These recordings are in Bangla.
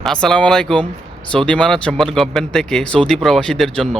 আসসালামু আলাইকুম। সৌদি মানব সম্পদ গভর্নমেন্ট থেকে সৌদি প্রবাসীদের জন্য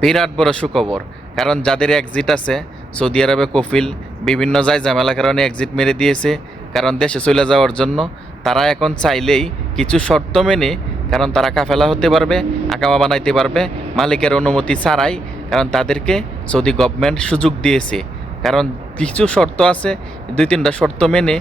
বিরাট বড় সুখবর। কারণ যাদের এক্সিট আছে, সৌদি আরবে কফিল, বিভিন্ন যায় ঝামেলা কারণে এক্সিট মেরে দিয়েছে। কারণ দেশে চলে যাওয়ার জন্য তারা এখন চাইলেই কিছু শর্ত মেনে, কারণ তারা কাফেলা হতে পারবে, আকামা বানাইতে পারবে, মালিকের অনুমতি ছাড়াই, কারণ তাদেরকে সৌদি গভর্নমেন্ট সুযোগ দিয়েছে। কারণ কিছু শর্ত আছে, দুই তিনটা শর্ত মেনে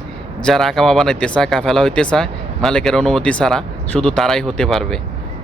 যারা আকামা বানাইতে চায়, কাফেলা হইতে চায় মালিকের অনুমতি ছাড়া শুধু তারাই হতে পারবে।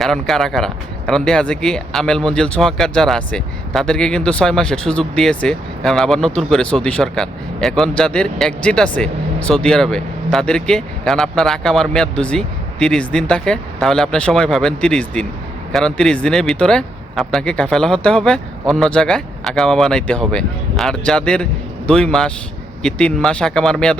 কারণ কারা কারা? কারণ দেখা যায় কি, আমেল মঞ্জিল সোহাক্কার যারা আছে, তাদেরকে কিন্তু ছয় মাসের সুযোগ দিয়েছে, কারণ আবার নতুন করে সৌদি সরকার। এখন যাদের একজিট আছে সৌদি আরবে, তাদেরকে, কারণ আপনার আকামার মেয়াদ দুজি তিরিশ দিন থাকে, তাহলে আপনি সময় পাবেন তিরিশ দিন। কারণ তিরিশ দিনের ভিতরে আপনাকে কাফেলা হতে হবে, অন্য জায়গায় আকামা বানাইতে হবে। আর যাদের দুই মাস কি তিন মাস আকামার মেয়াদ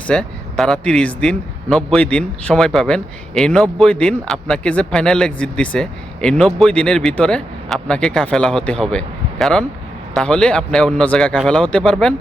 আছে, তারা তিরিশ দিন, নব্বই দিন সময় পাবেন। এই নব্বই দিন আপনাকে যে ফাইনাল এক্সিট দিছে, এই নব্বই দিনের ভিতরে আপনাকে কাফেলা হতে হবে। কারণ তাহলে আপনি অন্য জায়গায় কাফেলা হতে পারবেন,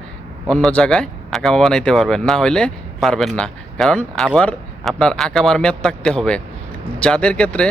অন্য জায়গায় আকামা বানাইতে পারবেন, না হইলে পারবেন না। কারণ আবার আপনার আকামার মেয়াদ থাকতে হবে। যাদের ক্ষেত্রে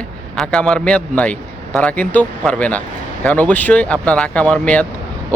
আকামার মেয়াদ নাই, তারা কিন্তু পারবে না। কারণ অবশ্যই আপনার আকামার মেয়াদ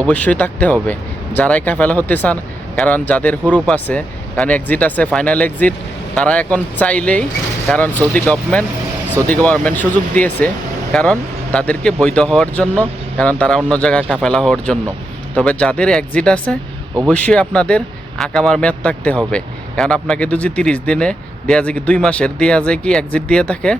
অবশ্যই থাকতে হবে। যারাই কাফেলা হতে চান কারণ যাদের হুরুপ আছে, কারণ এক্সিট আছে ফাইনাল এক্সিট তারা এখন চাইলেই, কারণ সৌদি গভর্নমেন্ট সৌদি গভর্নমেন্ট সুযোগ দিয়েছে, কারণ তাদেরকে বৈধ হওয়ার জন্য, কারণ তারা অন্য জায়গায় কাফেলা হওয়ার জন্য। তবে যাদের এক্সিট আছে, অবশ্যই আপনাদের আকামার মেয়াদ থাকতে হবে। কারণ আপনাকে যদি তিরিশ দিনে দেওয়া যায় কি, দুই মাসের দেওয়া যায় কি এক্সিট দিয়ে থাকে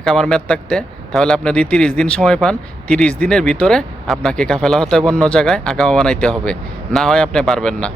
আকামার মেয়াদ থাকতে। তাহলে আপনি যদি তিরিশ দিন সময় পান, তিরিশ দিনের ভিতরে আপনাকে কাফেলা হতে হবে অন্য জায়গায়, আকামা বানাইতে হবে। না হয় আপনি পারবেন না।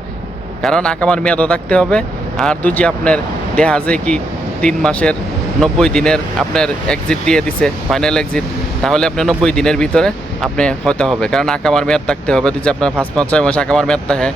কারণ আকামার মেয়াদও থাকতে হবে। আর দুজি আপনার দেখা যায় কি তিন মাসের নব্বই দিনের আপনার এক্সিট দিয়ে দিছে ফাইনাল এক্সিট তাহলে আপনি নব্বই দিনের ভিতরে আপনি হতে হবে। কারণ আকামার মেয়াদ থাকতে হবে। যদি আপনার পাঁচ পাঁচ ছয় মাস আকামার মেয়াদ থাকে।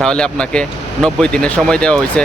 তাহলে আপনাকে নব্বই দিনের সময় দেওয়া হয়েছে।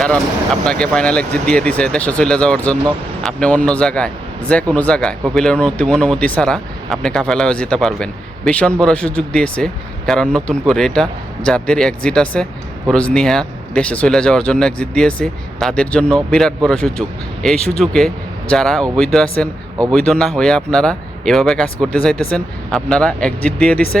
কারণ আপনাকে ফাইনাল এক্সিট দিয়ে দিছে, দেশে চলে যাওয়ার জন্য। আপনি অন্য জায়গায়, যে কোনো জায়গায় কপিলের অনুমতি অনুমতি ছাড়া আপনি কাফেলা হয়ে যেতে পারবেন। ভীষণ বড় সুযোগ দিয়েছে। কারণ নতুন করে এটা যাদের এক্সিট আছে ফরোজ নিহা দেশে চলে যাওয়ার জন্য এক্সিট দিয়েছে। তাদের জন্য বিরাট বড় সুযোগ। এই সুযোগে যারা অবৈধ আছেন, অবৈধ না হয়ে আপনারা এভাবে কাজ করতে চাইতেছেন আপনারা এক্সিট দিয়ে দিছে।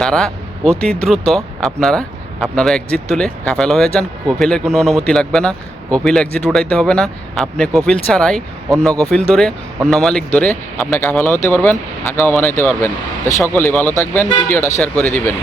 তারা অতি দ্রুত আপনারা আপনারা এক্সিট তুলে কাফেলা হয়ে যান। কফিলের কোনো অনুমতি লাগবে না। কফিল এক্সিট উঠাইতে হবে না। আপনি কফিল ছাড়াই অন্য কফিল ধরে, অন্য মালিক ধরে আপনি কাফেলা হতে পারবেন আঁকাও বানাইতে পারবেন। তো সকলে ভালো থাকবেন, ভিডিওটা শেয়ার করে দিবেন।